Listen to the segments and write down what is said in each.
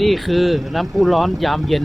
นี่คือน้ำพุร้อนยามเย็น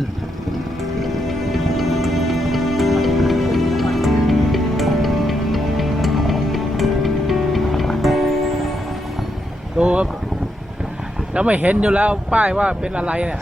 ดูครับแล้วไม่เห็นอยู่แล้วป้ายว่าเป็นอะไรเนี่ย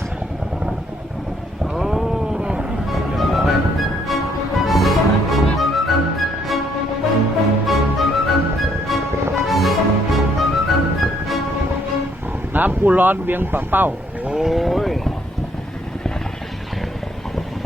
น้ำพุร้อนเวียงปะเป้า โอ้ย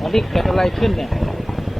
วันนี้เกิดอะไรขึ้นเนี่ย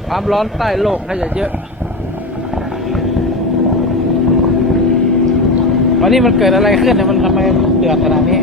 ความร้อนใต้โลกน่าจะเยอะวันนี้มันเกิดอะไรขึ้นเนี่ยมันทำไมมันเดือดขนาดนี้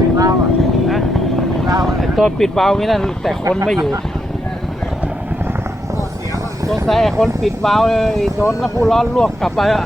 ปิดวาล์วอะนะวาล์วไอตัวปิดวาล์วนี่นั่นแต่คนไม่อยู่เสียงมันสงสัยไอ้คนปิดวาล์วเลยโดนน้ำพุร้อนลวกกลับไปอะ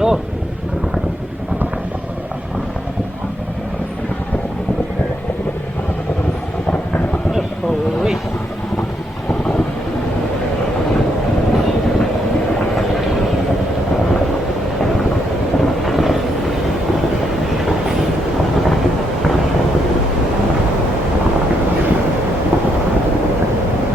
ดู โอ้โห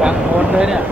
กลางโคนเลยเนี่ย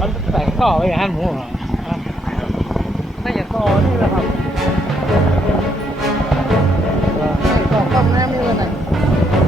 มันแตกต่ อไปหันหมูเหรอฮะน่าจะต่อนี่แหละครับต่อข้างหน้าไม่เป็นไร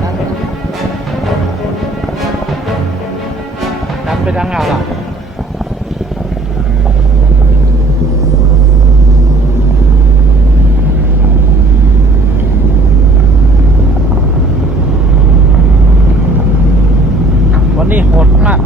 ดันไปดันไปทางอ่าล่ะวันนี้โหดมาก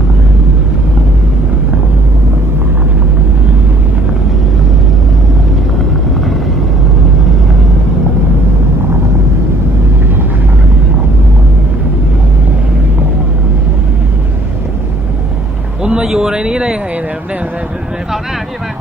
คุณ มาอยู่ในนี้ได้ไงเนี่ยเนี่ยเนี่ยเนี่ยต่อหน้าพี่มา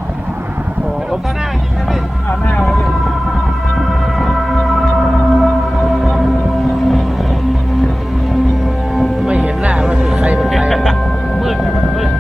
โอ้โหต่อหน้าจริงนะพี่ต่อหน้าเลยพี่ไม่เห็นหน้าว่าเป็นใครเป็นใครอะมืดอะมันมืดอะ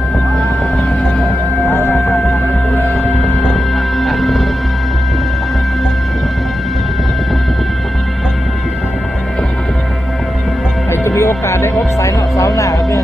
ไอ้จะมีโอกาสได้ออฟไซด์เนาะเสาร์หน้าครับเนี่ย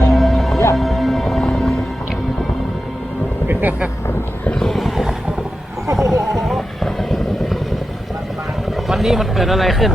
ยาก วันนี้มันเกิดอะไรขึ้น